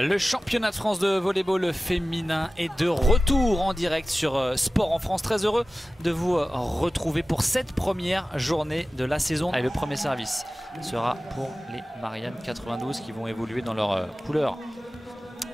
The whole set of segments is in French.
Le championnat de France de volleyball féminin est de retour en direct sur euh, Sport en France. Très heureux de vous euh, retrouver pour cette première journée de la saison. Et le premier service sera pour les Marianne 92 qui vont évoluer dans leur euh, couleur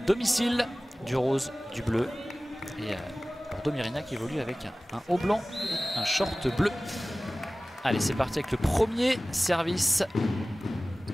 domicile du rose, du bleu. Et Bordeaux Mérignac évolue avec un haut blanc un short bleu. Allez, c'est parti avec le premier service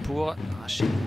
pour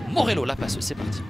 Morello. La passe, c'est parti.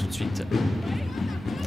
Tout de suite.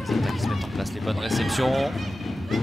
qui se mettent en place les bonnes réceptions.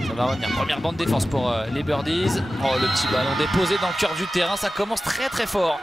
Ça va revenir. Première bande défense pour euh, les Birdies. Oh, le petit ballon déposé dans le cœur du terrain. Ça commence très très fort.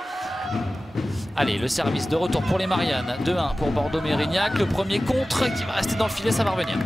Allez, le service de retour pour les Mariannes. 2-1 pour Bordeaux-Mérignac. Le premier contre qui va rester dans le filet, ça va revenir.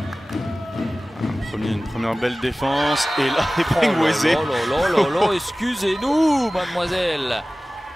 une première belle défense. Et là, les oh là excusez-nous, mademoiselle.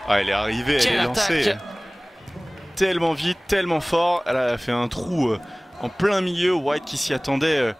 Ah, elle est arrivée, elle est lancée tellement vite, tellement fort. Elle a fait un trou euh, en plein milieu. White qui s'y attendait, euh,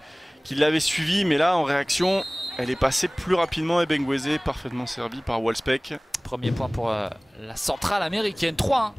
qui l'avait suivi. Mais là, en réaction, elle est passée plus rapidement. Et Bengweze, parfaitement servi par Walspec. Premier point pour euh, la centrale américaine. 3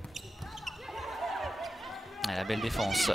La belle défense.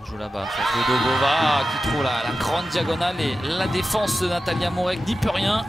On joue là-bas. de Dobova qui trouve la, grande diagonale. Et la défense de Natalia Morek n'y peut rien.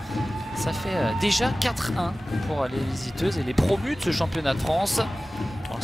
Ça fait déjà 4-1 pour les visiteuses et les promus de ce championnat de France.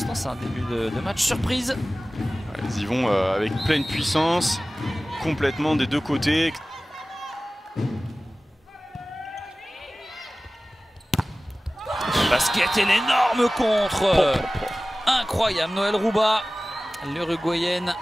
L'instant, c'est un début de, match surprise. Elles y vont euh, avec pleine puissance, complètement des deux côtés. Basket et l'énorme contre Incroyable Noël Rouba, l'Uruguayenne.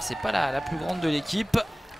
C'est pas la, la, plus grande de l'équipe.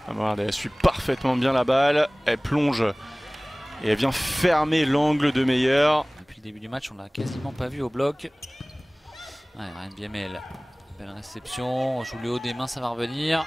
Ah, elle suit parfaitement bien la balle. Elle plonge et elle vient fermer l'angle de meilleur. Depuis le début du match, on l'a quasiment pas vu au bloc. Ouais, Ryan Biemel. Belle réception. On joue le haut des mains, ça va revenir.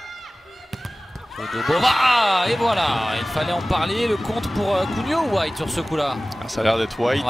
Ah, et voilà, il fallait en parler. Le compte pour euh, Cugno ou White sur ce coup-là ah, Ça a l'air d'être White.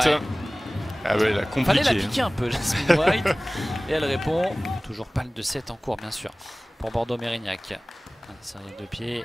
Ah ouais, la compliqué. Fallait la piquer un peu, Jasmine White. et elle répond. Toujours pas de 7 en cours, bien sûr, pour Bordeaux-Mérignac. Série de pieds.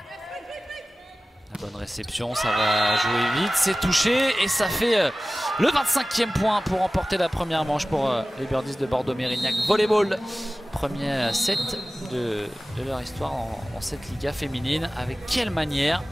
Bonne réception, ça va jouer vite, c'est touché et ça fait euh, le 25e point pour remporter la première manche pour euh, les Birdies de Bordeaux-Mérignac. Volleyball, premier set de, leur histoire en, cette Liga féminine. Avec quelle manière?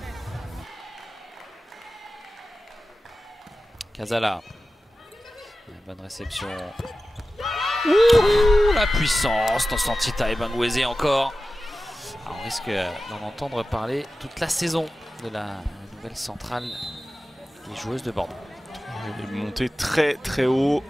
Casala, bonne réception. la puissance dans son à encore. On risque d'en entendre parler toute la saison de la nouvelle centrale des joueuses de Bordeaux. Elle est montée très très haut.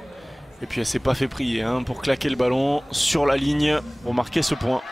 Et puis elle s'est pas fait prier hein, pour claquer le ballon sur la ligne pour marquer ce point.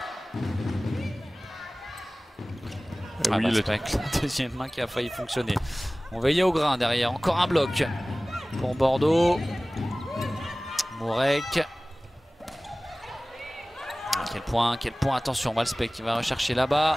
Ah oui, bah, la deuxième main qui a failli fonctionner. On veillait au grain derrière. Encore un bloc pour Bordeaux. Mourek. Quel point, quel point, attention, Valspec qui va rechercher là-bas.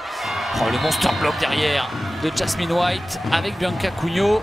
Oh, le monster block derrière de Jasmine White avec Bianca Cugno.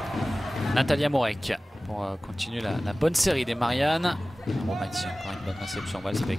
Natalia Morek pour euh, continuer la, bonne série des Marianne. Bon, Mathieu, encore une bonne réception, Valspec.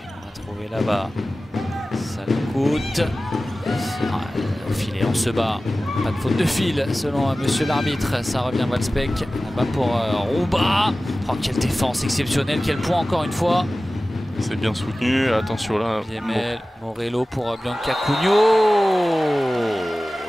On a trouvé là-bas. Ça le coûte. Ah, au filet, on se bat. Pas de faute de fil selon euh, monsieur l'arbitre. Ça revient Valspec. Là-bas pour euh, Rouba. Oh, quelle défense exceptionnelle. Quel point encore une fois. C'est bien soutenu, attention là. Piemel, Morello pour Bianca Cugno.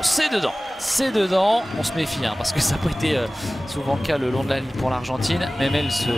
C'est dedans, c'est dedans. On se méfie hein, parce que ça n'a pas été euh, souvent le cas le long de la ligne pour l'Argentine. Elle se,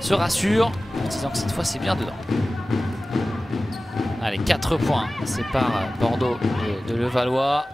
se rassure en disant que cette fois c'est bien dedans. Allez, 4 points séparent Bordeaux de, Levallois.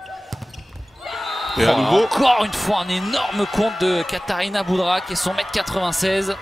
Et à nouveau. Encore une fois un énorme compte de Katharina Boudrak et son mètre 96.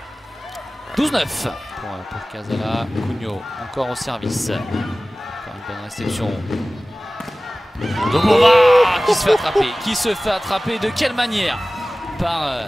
12-9 pour, Casala. Cugno encore au service. Encore une bonne réception. Domova qui se fait attraper. Qui se fait attraper de quelle manière Par euh,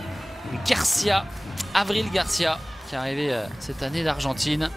Garcia, Avril Garcia, qui est arrivé euh, cette année d'Argentine.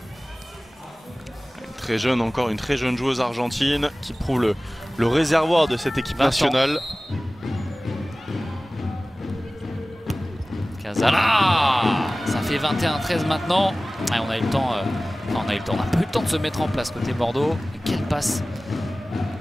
Très jeune, encore une très jeune joueuse argentine qui prouve le, le réservoir de cette équipe nationale. Casala fait 21-13 maintenant. on a eu le temps, euh, on a eu le temps, on n'a pas eu le temps de se mettre en place côté Bordeaux. quelle passe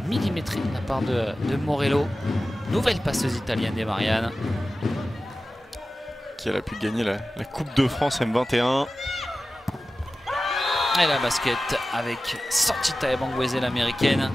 millimétrique de la part de, Morello. Nouvelle passeuse italienne des Marianne. Qui a pu gagner la, Coupe de France M21. Et la basket avec Santita Ebangweze, l'américaine.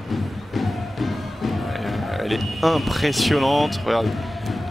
Elle est impressionnante. Regarde,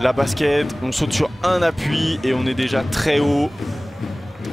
la basket, on saute sur un appui et on est déjà très haut.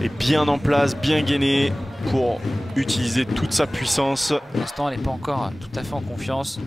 Et bien en place, bien gainé pour utiliser toute sa puissance. Pour l'instant, elle n'est pas encore tout à fait en confiance.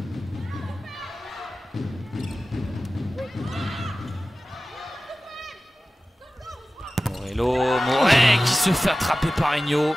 Morello, Mourek qui se fait attraper par Egno.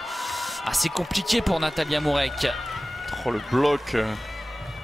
Assez compliqué pour Natalia Mourek. Oh, le bloc euh,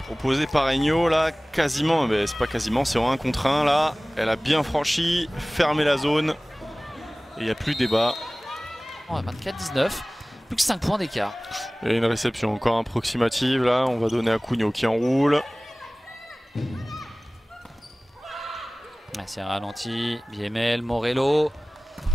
proposé par Egno là, quasiment, mais c'est pas quasiment, c'est en 1 contre 1 là. Elle a bien franchi, fermé la zone. Et il n'y a plus de débat. 24-19, plus que 5 points d'écart. Et une réception encore approximative là, on va donner à Cugno qui enroule. C'est ralenti, BML, Morello,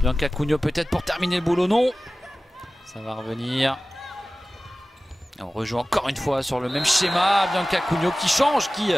Bianca Cugno peut-être pour terminer le boulot, non. Ça va revenir. on rejoue encore une fois sur le même schéma, Bianca Cugno qui change, qui,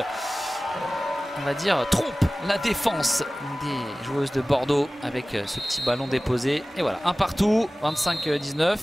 on va dire, trompe la défense des joueuses de Bordeaux avec euh, ce petit ballon déposé. Et voilà, un partout, 25-19.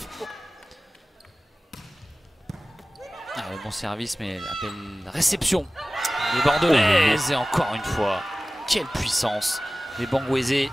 Ah, bon service, mais la belle réception des Bordelaises. Et encore une fois, quelle puissance les Bangouézés.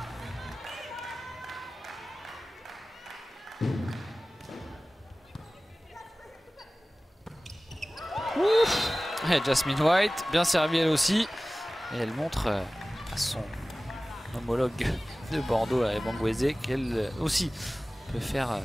Et Jasmine White, bien servie elle aussi. Et elle montre euh, à son homologue de Bordeaux, à Bangouézé, qu'elle euh, aussi peut faire euh,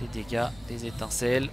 des dégâts, des étincelles.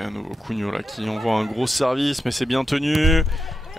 un nouveau Cugno là qui envoie un gros service, mais c'est bien tenu.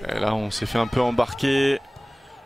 Et là, on s'est fait un peu embarquer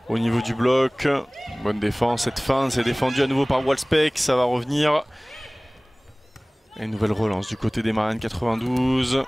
au niveau du bloc. Bonne défense, cette fin, c'est défendu à nouveau par Walspec, ça va revenir. Et une nouvelle relance du côté des Marianne 92.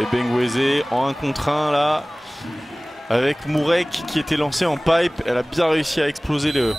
Et en 1 contre 1 là. Avec Mourek qui était lancé en pipe. Elle a bien réussi à exploser le,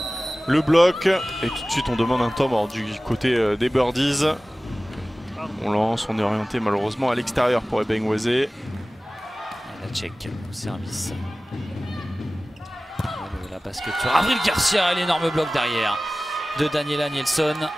bloc. Et tout de suite on demande un temps du côté euh, des Birdies. On lance, on est orienté malheureusement à l'extérieur pour Ebengweze. La check au service. La Avril Garcia, l'énorme bloc derrière de Daniela Nielsen.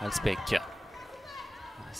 Alspec.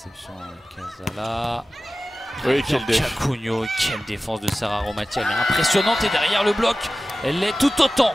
Réception Casala. Oui, quelle, quelle défense de Sarah Romati. Elle est impressionnante et derrière le bloc, elle l'est tout autant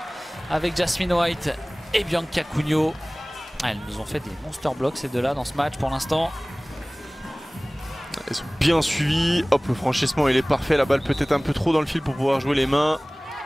avec Jasmine White et Bianca Cugno. Elles nous ont fait des monster blocks ces deux-là dans ce match pour l'instant. Elles sont bien suivies. Hop, le franchissement il est parfait. La balle peut-être un peu trop dans le fil pour pouvoir jouer les mains.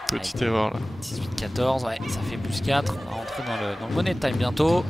Petite erreur là. 18-14, ouais, ça fait plus 4. On va rentrer dans le, dans le money time bientôt.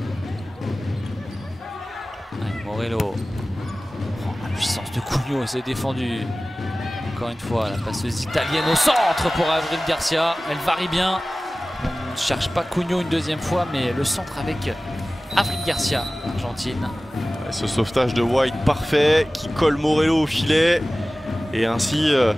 Morello. Puissance de Cugno s'est défendu. Encore une fois, la passeuse italienne au centre pour Avril Garcia. Elle varie bien. On ne cherche pas Cugno une deuxième fois, mais le centre avec Avril Garcia, Argentine. ce sauvetage de White parfait qui colle Morello au filet et ainsi euh,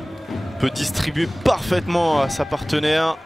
peut distribuer parfaitement à sa partenaire.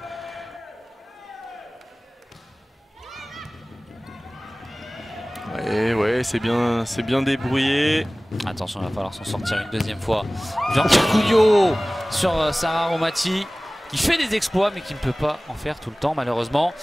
Ouais, c'est bien, c'est bien débrouillé. Attention, il va falloir s'en sortir une deuxième fois. Jean-Pierre Couillot sur euh, Sarah Romati, qui fait des exploits, mais qui ne peut pas en faire tout le temps, malheureusement.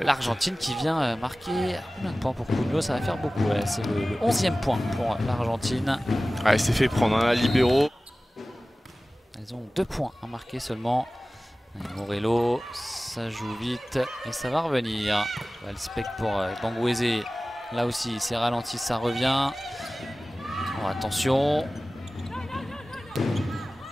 L'Argentine qui vient euh, marquer combien de points pour Couillot? Ça va faire beaucoup. c'est le, 11e point pour l'Argentine. Ah, elle s'est fait prendre un libéraux. Ils ont deux points à marquer seulement. Morello, ça joue vite et ça va revenir. Le spec pour euh, Bangouézé Là aussi, c'est ralenti, ça revient. attention.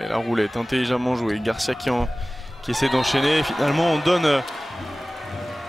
Et la roulette intelligemment jouée. Garcia qui, essaie d'enchaîner. Finalement, on donne euh,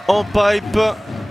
en pipe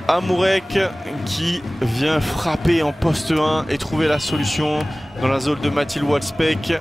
à Mourek qui vient frapper en poste 1 et trouver la solution dans la zone de Mathilde Walspec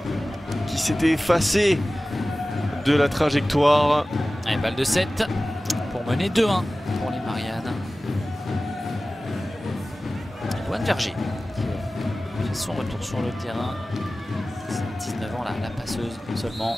qui s'était effacé de la trajectoire. Allez, balle de 7 pour mener 2-1 Joanne Verger fait son retour sur le terrain. 19 ans, la, la passeuse seulement.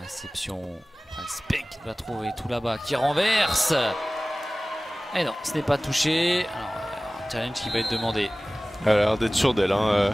Réception. Spec va trouver tout là-bas qui renverse. Et non, ce n'est pas touché. Alors, un challenge qui va être demandé. Elle a l'air d'être sûre d'elle. Hein. Euh.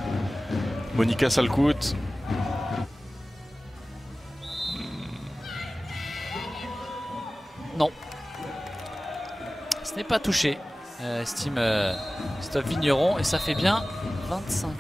Monica Salcout. Pas touché. Euh, estime euh, Stop Vigneron et ça fait bien 25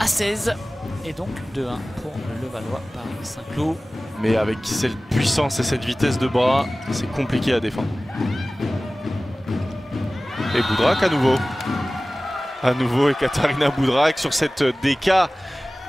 à 16 et donc 2-1 pour le Valois Paris Saint-Cloud. Mais avec cette puissance et cette vitesse de bras, c'est compliqué à défendre. Et Boudrak à nouveau. À nouveau et Katarina Boudrak sur cette DK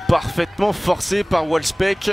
parfaitement forcée par Walspec.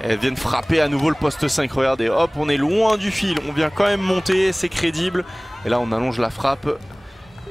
Elles viennent frapper à nouveau le poste 5. Regardez, hop, on est loin du fil. On vient quand même monter, c'est crédible. Et là, on allonge la frappe.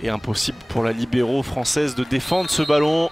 Et impossible pour la libéraux française de défendre ce ballon.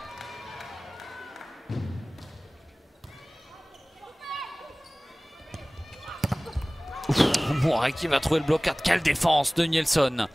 Mourek qui va trouver le blocade. Quelle défense de Nielsen.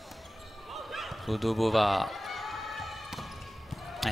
Sodobova.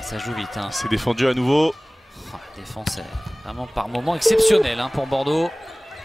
ça joue vite. Hein. C'est défendu à nouveau. Oh, la défense vraiment par moment exceptionnelle hein, pour Bordeaux.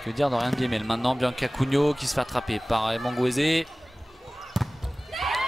Que dire de rien de. Maintenant Bianca Cugno qui se fait attraper par Mangouezé.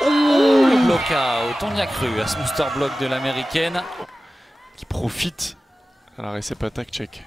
Oh, le blocage. On y a cru à ce monster block de l'américaine. Qui profite à la réception attaque tchèque.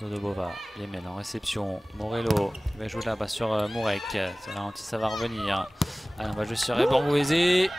Dodobova, Biemel en réception. Morello va jouer là-bas sur euh, Mourek. C'est là ça va revenir. Allez, on va jouer sur Ebangouezé.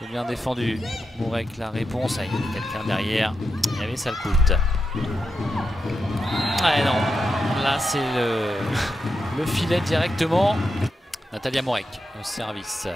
C'est bien défendu. Mourek, la réponse. Ah, il y avait quelqu'un derrière. Il y avait Salcout. Ah non. Là, c'est le, le, filet directement. Natalia Mourek au service.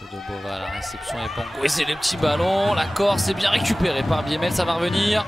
Dodobova, la réception. Ebangouezé, les petits ballons. La Corse est bien récupérée par Biemel. Ça va revenir.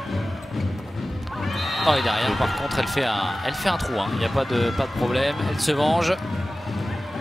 Oh, et derrière, par contre, elle fait un, elle fait un trou. Hein. Il n'y a pas de, pas de problème. Elle se venge.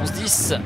11-10.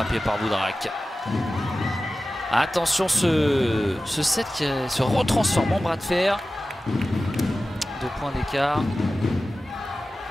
Attraper par Boudrak. Attention, ce, set qui se retransforme en bras de fer. Deux points d'écart.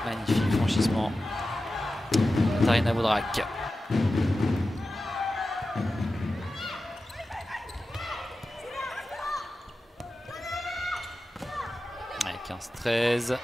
Magnifique franchissement. Katarina Boudrak. Avec 15-13.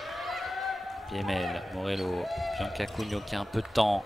Piemel, Morello, Bianca Cugno qui a un peu de temps.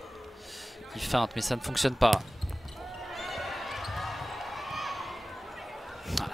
Qui feinte mais ça ne fonctionne pas.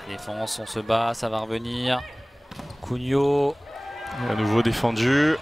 défense, on se bat, ça va revenir. Cugno. À nouveau défendu.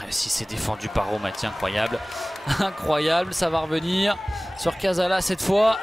Ah, si c'est défendu par Romati, incroyable. incroyable, ça va revenir. Sur Casala cette fois.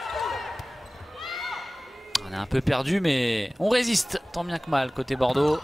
On est un peu perdu, mais on résiste, tant bien que mal, côté Bordeaux.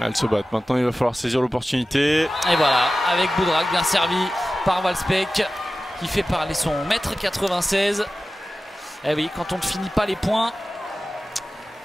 Elles se battent. Maintenant, il va falloir saisir l'opportunité. Et voilà, avec Boudrak, bien servi par Valspec, qui fait parler son mètre 96. Eh oui, quand on ne finit pas les points,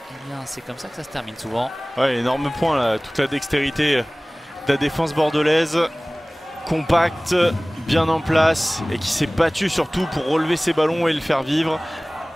eh bien, c'est comme ça que ça se termine souvent. Ouais, énorme point là, toute la dextérité de la défense bordelaise, compacte, bien en place et qui s'est battu surtout pour relever ses ballons et le faire vivre.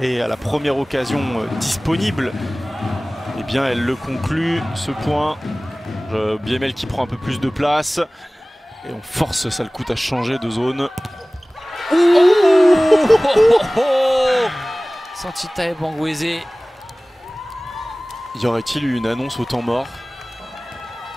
Et à la première occasion euh, disponible, eh bien, elle le conclut, ce point. Euh, Biemel qui prend un peu plus de place. Et on force ça le coûte à changer de zone. Oh, oh, oh, Santita et y aurait-il eu une annonce au temps mort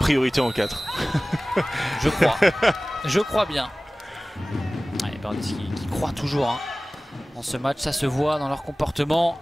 Priorité en 4. Je crois. Je crois bien. Les Bandits qui, croient toujours hein. dans ce match, ça se voit dans leur comportement.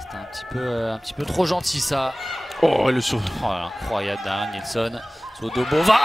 C'était un petit peu euh, un petit peu trop gentil ça. Oh le sur. Oh, incroyable Nilsson. Sodobova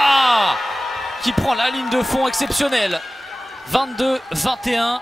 qui prend la ligne de fond exceptionnelle. 22-21.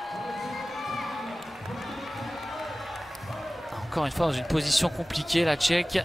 encore une fois dans une position compliquée la tchèque.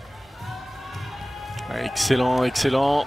Excellent, excellent.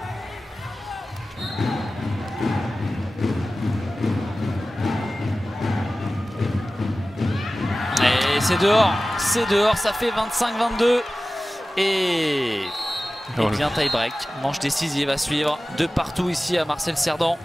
Et c'est dehors, c'est dehors, ça fait 25-22. Et, et bien tie-break, manche décisive à suivre de partout ici à Marcel Cerdan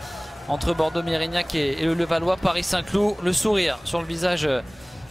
entre Bordeaux-Mérignac et, le Levallois Paris-Saint-Cloud. Le sourire sur le visage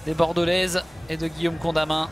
des Bordelaises et de Guillaume Condamin.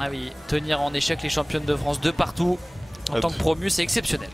Ah oui, tenir en échec les championnes de France de partout en tant que promu, c'est exceptionnel.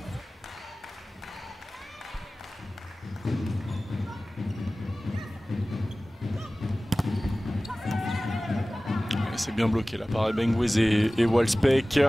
C'est bien bloqué là par Benguez et, et Walspeck.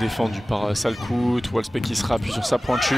Défendu par Salkout. Walspeck qui sera appuyé sur sa pointue.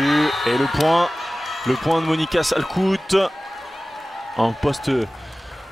Et le point. Le point de Monica Salkout. En poste,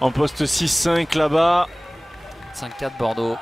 en poste 6-5 là-bas. 5-4 Bordeaux.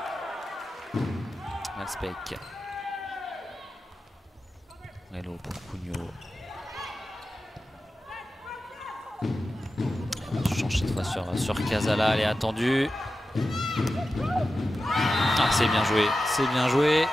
Walspeck. Hello pour Cugno. Je change sur, sur Casala, elle est attendue. Ah, c'est bien joué, c'est bien joué.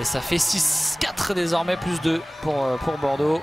Et ça fait 6-4 désormais, plus 2 pour, euh, pour Bordeaux.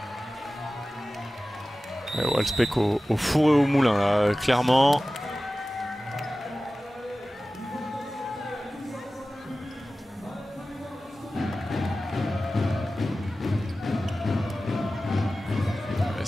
Ouais, Walspeck au, au, four et au moulin, là, clairement.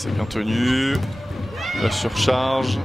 C'est bien tenu. La surcharge.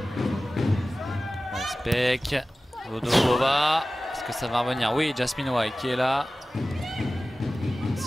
Walspeck. Vodobova. Est-ce que ça va revenir? Oui, Jasmine White qui est là.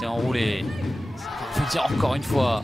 Enroulé. Revenir encore une fois.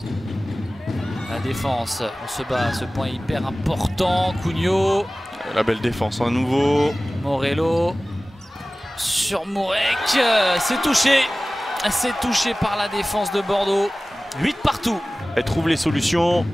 La défense, on se bat, ce point hyper important. Cugno. La belle défense à nouveau. Morello. Sur Mourek. C'est touché. C'est touché par la défense de Bordeaux. 8 partout. Elle trouve les solutions.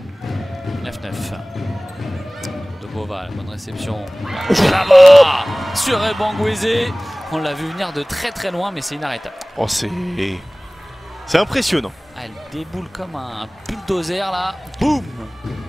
9-9. De Bova, bonne réception. Sur Banguese. On l'a vu venir de très très loin, mais c'est inarrêtable. Oh, c'est. C'est impressionnant. Ah, elle déboule comme un bulldozer là. Boum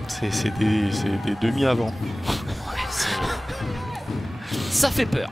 C'est des, des demi avant. Ouais, Ça fait peur.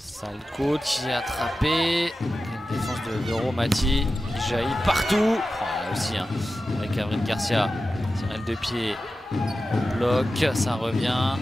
Salco qui est attrapé. Une défense de, de Romati qui jaillit partout. Oh, là aussi, hein, avec Avril Garcia. Tirel de pied. Bloc, ça revient.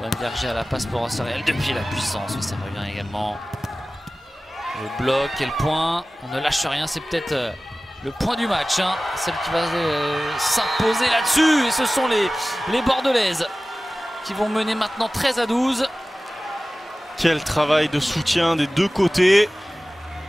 Van Verger à la passe pour Sorel depuis la puissance, ça revient également. Le bloc et le point. On ne lâche rien, c'est peut-être euh, le point du match. Hein. Celle qui va euh, s'imposer là-dessus. Et ce sont les, Bordelaises qui vont mener maintenant 13 à 12. Quel travail de soutien des deux côtés.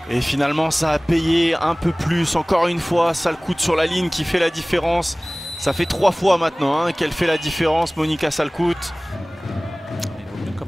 Et finalement, ça a payé un peu plus. Encore une fois, ça coûte sur la ligne qui fait la différence. Ça fait trois fois maintenant hein, qu'elle fait la différence, Monica Salcout.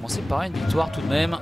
Commencer par une victoire tout de même.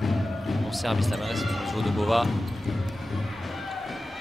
Bon service la c'est pour de Bova.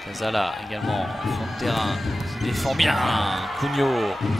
Casala également en fond de terrain qui défend bien. Cugno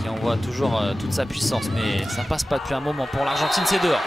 qui envoie toujours euh, toute sa puissance, mais ça passe pas depuis un moment pour l'Argentine, c'est dehors.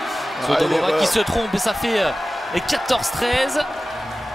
Zodobova qui se trompe et ça fait 14-13.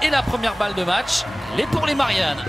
Et la première balle de match, elle est pour les Mariannes.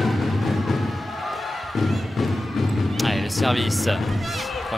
Allez, le service.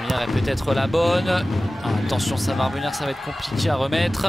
Première est peut-être la bonne. Ah, attention, ça va revenir, ça va être compliqué à remettre.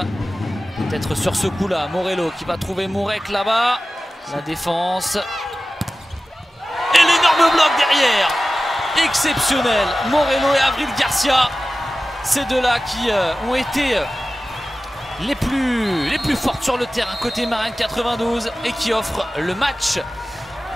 Peut-être sur ce coup-là, Morello qui va trouver Mourek là-bas. La défense. Et l'énorme bloc derrière. Exceptionnel. Morello et Avril Garcia. Ces deux-là qui euh, ont été euh, les plus, les plus fortes sur le terrain côté Marine 92 et qui offrent le match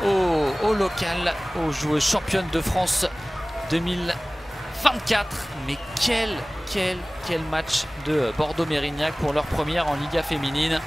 au, local aux joueuses championnes de France 2024. Mais quel, quel, quel match de Bordeaux-Mérignac pour leur première en Liga féminine.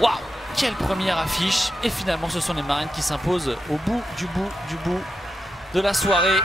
Waouh Quelle première affiche Et finalement ce sont les Marines qui s'imposent au bout du bout du bout de la soirée